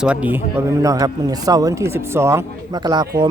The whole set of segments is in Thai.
สวัสดีพ่อแม่พี่น้องครับวันนี้เสาร์วันที่ 12 มกราคม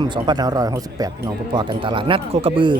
2568น้องพบกันตลาดนัดโคกระบือ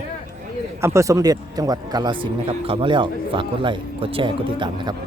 อำเภอสมเด็จจังหวัดกาฬสินธุ์นะครับเข้ามาแล้วฝากกดไลค์กดแชร์กดติดตามนะครับ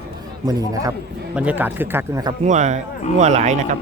มื้อนี้นะครับบรรยากาศคึกคักนะครับงัวงัวหลายนะครับ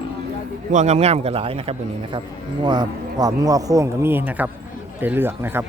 งัวงามๆก็หลายนะครับมื้อนี้นะครับงัวหอมงัวโค้งก็มีนะครับได้เลือกนะครับ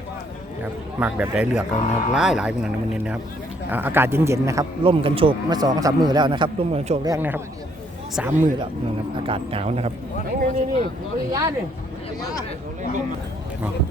นะครับมักแบบใดเลือกเอานะครับหลายหลายเป็นอย่างนั้นมื้อนี้นะครับอาอากาศเย็นๆนะครับร่มกันโชกมาสองสามมือแล้วนะครับร่มกันโชกแรกนะครับ สามมือแล้วนะครับอากาศหนาวนะครับ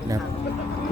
นะครับ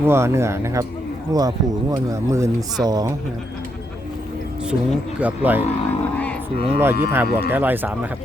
งัวเนื้อนะครับงัวผูงัวเนื้อหมื่นสองนะครับสูงเกือบร้อยสูงร้อยยี่ห้าบวกแค่ร้อยสามนะครับ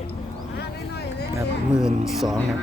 นะครับหมื่นสองนะครับ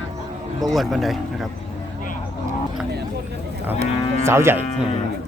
บ่อ้วนปันใดนะครับสาวใหญ่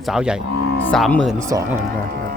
สาวใหญ่สามหมื่นสองนะครับ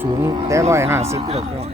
สูงแต่ร้อยห้า สิบกิโลกรัม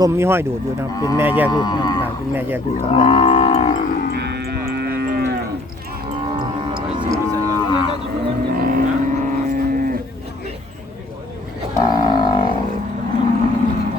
นมมีห้อยดูดอยู่นะครับเป็นแม่แยกลูกนะครับเป็นแม่แยกลูกทั้งหมด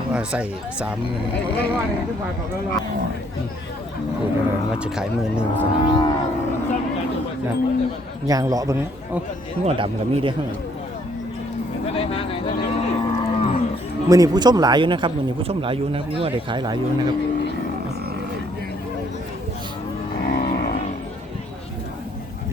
ว่าใส่สามหมื่นพูดไปเลยว่าจะขายหมื่นหนึ่งสินะยางเลาะเบิ่งเอ้าหัวดำกับมีได้ห้าง มือนี้ผู้ชมหลายอยู่นะครับมือนี้ผู้ชมหลายอยู่นะครับงัวได้ขายหลายอยู่นะครับ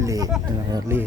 เล่นะครับเล่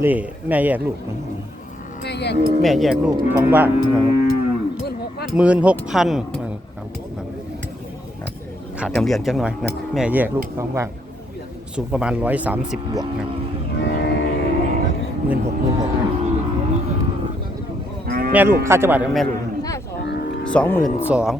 เล่แม่แยกลูก แม่แยกแม่แยกลูกของบ้านนะครับหมื่นหกพันหมื่นหกพันครับครับครับขาดจำเรียงจังหน่อยนะแม่แยกลูกของบ้านสูงประมาณร้อยสามสิบบวกนะครับหมื่นหกหมื่นหกแม่ลูกค่าจังหวัดกับแม่ลูกห้าสองสองหมื่นสอง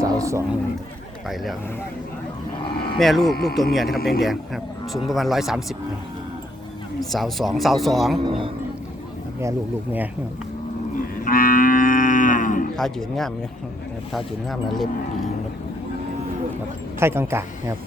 สาวสองหมื่นไปแล้วนะแม่ลูกลูกตัวเมียนะครับแดงๆนะครับสูงประมาณร้อยสามสิบสาวสองสาวสองแม่ลูกลูกเมียท้ายืนงามเนี่ยท้ายืนงามนะเล็บดีนะครับครับไข่กลางๆนะครับ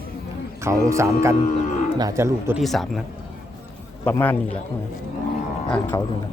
เขาสามกันน่าจะลูกตัวที่สามนะ ประมาณนี้แหละอ่านเขาดูนะ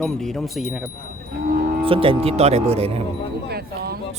นมดีนมซีนะครับ สนใจติดต่อได้เบอร์ใดนะครับ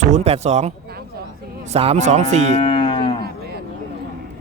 ศูนย์แปดสอง0 8 2สามสองสี่3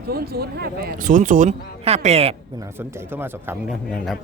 2ศูนย์ศูนย์ห้าแปด4 0 0 5 8นี่นะสนใจเข้ามาสอบถามเนี่ยนะครับ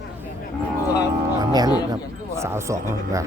อ่าแม่ลูกนะครับสาวสองนะครับ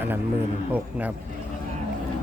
อันนั้นหมื่นหกนะครับ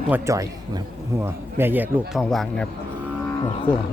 หัวจ่อยนะครับหัวแม่แยกลูกทองวางนะครับหัวพ่วง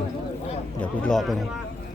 เดี๋ยวไปรอเบิ่ง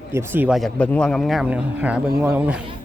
เอฟซีว่าอยากเบิ่งง่วงงามๆเนี่ยหาเบิ่งง่วงงามๆ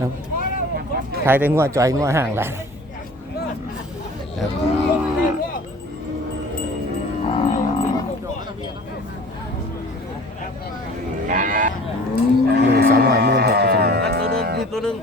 นะครับขายแต่งัวจอยงัวห่างแหละนะครับอยู่สาวหน่อยหมื่นหกจริงอันตัวหนึงผิดตัวหนึง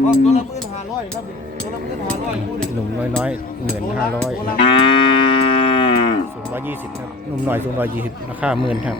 เพราะตัวละหมื่นห้าร้อยครับตัวละมื่นห้าร้อยหนุ่มน้อยๆหมื่นห้าร้อยสูงร้อยยี่สิบครับหนุ่มหน่อยสูงร้อยยี่สิบราคาหมื่นครับ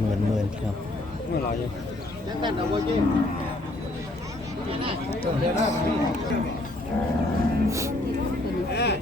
หมื่นหมื่นครับ เมื่อไหร่ยังแต่เอาไว้ยี่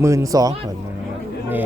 หมื่นสองเหมือนแม่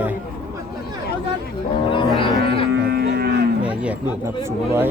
แม่แยกลูกครับแยกลูครับสูงร้อย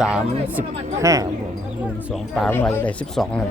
สามสิบห้าบวกหมื่นสองปลาไว้ได้สิบสองครับ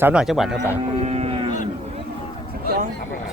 สาวหน่อยจังหวัดครับป่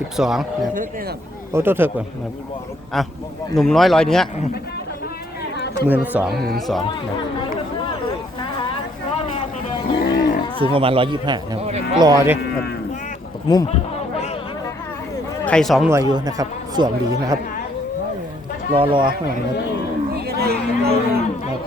สิบสองนะครับ โอ้ตัวเถิกแบบครับอะหนุ่มน้อยร้อยเนื้อหมื่นสองหมื่นสองนะสูงประมาณร้อยยี่สิบห้านะครับรอเด้ครับมุมใครสองหน่วยอยู่นะครับส่วมดีนะครับ รอรอข้างหลังนะครับ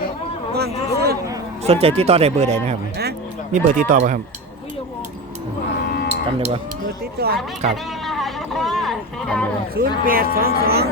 สนใจที่ต่อได้เบอร์ใดนะครับฮะมีเบอร์ติดต่อป่ะครับจำได้ป่ะเบอร์ติดต่อครับ ศูนย์แปดสองสอง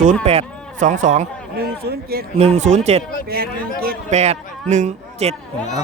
ศูนย์แปดสองสองหนึ่งศูนย์เจ็ดหนึ่งศูนย์เจ็ดแปดหนึ่งเจ็ดแปดหนึ่งเจ็ดเอา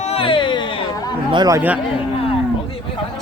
น้อยลอยเนื้อ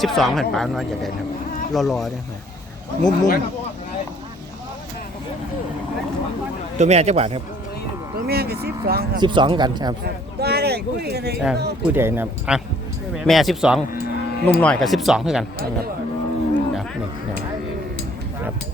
สิบสองแผ่นปลาน้อยจะได้นะครับรอรอๆเนี่ยมุมมุมตัวแม่เจ้าบาทครับตัวตัวเมียก็สิบสองครับสิบสองกันครับตัวอะไรคุยกันเลยอ่าผู้ใหญ่นะครับอะแม่สิบสองนุ่มหน่อยกับสิบสองคือกันนะครับนะครับนี่ นะครับ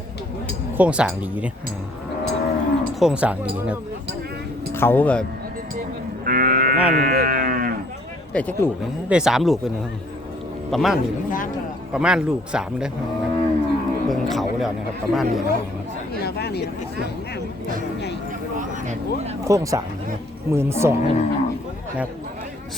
โครงสางดีเนี่ยโครงสางดีนะครับ เขากับนั่นได้จักลูกนะได้สามลูกเป็นะครับประมาณนี้นะประมาณลูกสามเด้อนะเบิ่งเขาแล้วนะครับ ประมาณนี้นะครับนี่เราบ้านนี่เราสองงามใหญ่นะครับโครงสางหมื่นสองนะครับ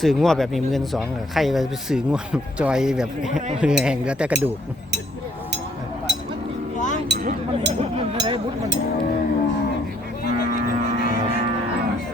สื่องวแบบนี้หมื่นสองใครก็ไปสื่องวจอยแบบเรือแห้งเหลือแต่กระดูก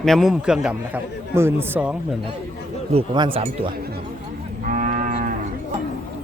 แม่มุมเครื่องดำนะครับหมื่นสองเหมือนครับลูกประมาณสามตัว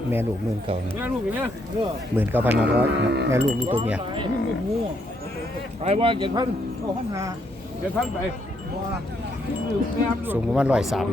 แม่ลูกหมื่นเก่าแม่ลูกอย่างเงี้ยเออหมื่นเก้าพันร้อยแม่ลูกลูกตัวเมียอันนี้ไม่หูไปว่าเจ็ดพันโอ้พันห้าเจ็ดพันไปว่าที่อยู่แม่สูงประมาณร้อยสาม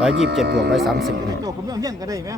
ร้อยยี่สิบเจ็ดบวกร้อยสามสิบโจ้ผมยังเฮี้ยนก็ได้ไหม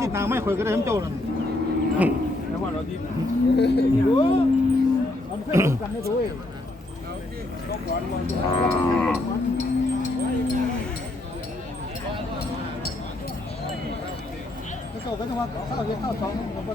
จิตนางไม่คุยก็ได้ทั้งโจ้นั่นแล้วว่า เราดีดูผมเคยรู้กันได้ด้วยโจ้ก็จะว่าเข้าเยอะเข้าสองผมก็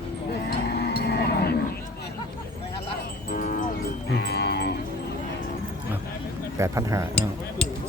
แปดพันห้า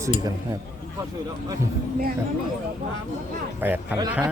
ซื้อกันครับแปดพันห้า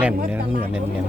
แน่นเนี่ยเนื้อเน้นเน้น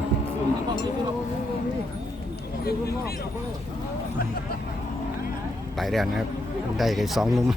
ไปแล้วนะครับได้กันสองนุ่ม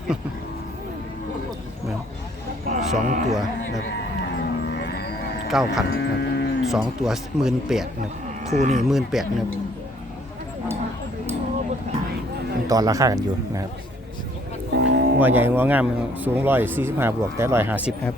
สองตัวนะครับเก้าพันนะครับสองตัวหมื่นแปดนะครับคู่นี้หมื่นแปดนะครับเป็นตอนราคากันอยู่นะครับหัวใหญ่หัวงามสูงร้อยสี่สิบห้าบวกแต่ร้อยห้าสิบครับ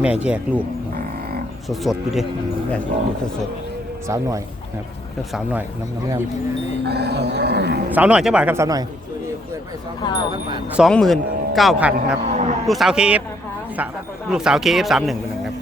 แม่แยกลูกสดสดๆอยู่ดิแม่ลูกสดสดๆ สาวหน่อยนะครับเลือกสาวหน่อยน้ำน้ำงามสาวหน่อยเจ้าบาทครับสาวหน่อยสองหมื่นเก้าพันครับลูกสาวเคเอฟลูกสาวเคเอฟสามหนึ่งเป็นหนึ่งครับ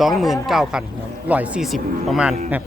สองหมื่นเก้าพันร้อยสี่สิบประมาณนะครับ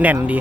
แน่นดี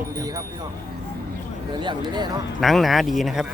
หนังหนาดีนะครับ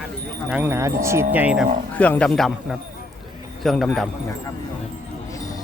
หนังหนาดีชีดใหญ่นะครับเครื่องดำๆนะครับ เครื่องดำๆนะครับ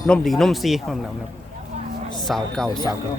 นมดีนุ่มซีนมดำนะครับสาวเก่าสาวเก่า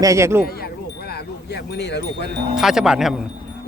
แม่แยกลูกแยกลูกเวลาลูกแยกมื้อนี้แล้วลูกมันค่าฉบับนะครับ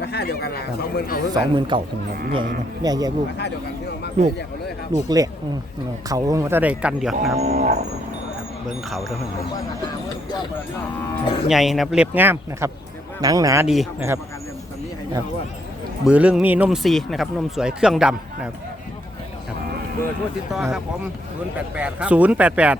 ราคาเดียวกันละสองหมื่นเอาสองหมื่นเก่าคนครับแม่นะแม่แยกลูกราคาเดียวกันพี่น้องมากลูกแยกเอาเลยครับลูกเล็กอืมเขามันจะได้กันเดียวนะครับครับเบิ้งเขาทั้งนั้นใหญ่นะครับเล็บงามนะครับ หนังหนาดีนะครับประกันเรื่องตำนี้ให้พี่ครัน้บองว่าบือเรื่องมีนมซีนะครับนมสวยเครื่องดำนะครับเบอร์โทรติดต่อครับผม088ครับศูนย์แปดแปด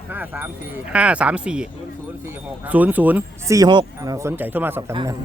534 ศูนย์ศูนย์สี่หกสนใจโทรมาสอบถามนะ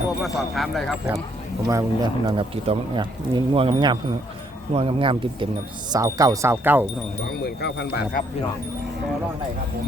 โทรมาสอบถามเลยครับผครับมผมมาคุณยายคุณนอนกับติดต่อเนี่ยมีง่วงงามๆง่วงงามๆเต็มๆครับสาวเก้าสาวเก้าพี่น้อง29,000บาทครับพี่น้องต่อรองได้ครับผม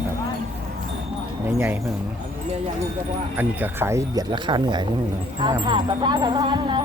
ใหญ่ๆพี่น้องอันนี้แม่ย่างลูกก็เพราะว่าอันนี้ก็ขายเบียดราคาเนื้อนี่พี่น้องงาม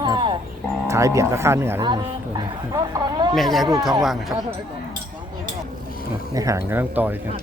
ครับขายเบียดราคาเนื้อเลยนี่ตัวนี้แม่แยกลูกท้องว่างนะครับอืมในห่างกำลังต่อเลยครับ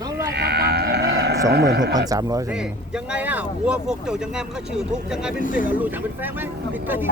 สองหมื่นหกพันสามร้อยยังไงอะวัวพวกโจ้ยังไงมันก็ชื่อทุกยังไงเป็นเสือลูกจะเป็นแฟงไหมติดไปที่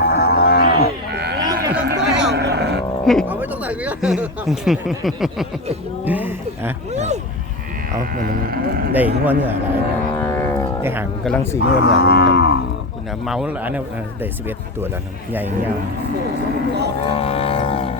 เอาไม่ต้องใส่เนื้ออะเอามันได้งัวเนื้อหลายนะในห่างกำลังสีเนื้อเนื้อครับคุณน่ะเมาแล้วอันนี้อ่าได้สิบเอ็ดตัวแล้วนะใหญ่ยาว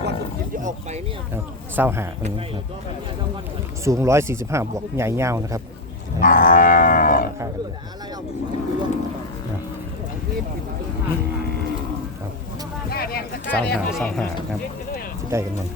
วันสุดท้ายจะออกไปเนี่ยครับเศร้าหาอืมครับ สูงร้อยสี่สิบวกใหญ่ยาวนะครับรานอยู่นะครับเศร้าหาเศร้าหาครับได้กันหนึ่ง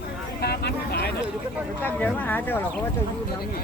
ตั้งเยอะมาหาเจ้าหรอกเพราะว่าเจ้ายุ่งแล้วนี่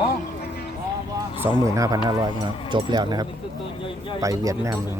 อ๋อสองหมื่นห้าพันห้าร้อยนะครับจบแล้วนะครับ ไปเวียดนามเลย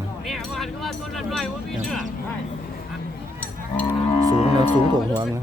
สูงนะสูงกว่าหัวมัน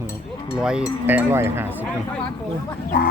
ร้อยแปะร้อยห้าสิบนะอ่า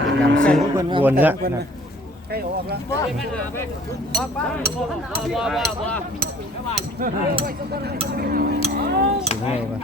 เวียดนามซื้อวัวเนื้อนะครับใกล้ออกแล้วสูงไงวะ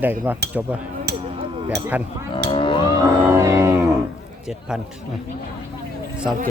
ได้กันปะจบปะแปดพันเจ็ดพันสาม